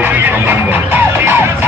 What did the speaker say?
Jason Commander.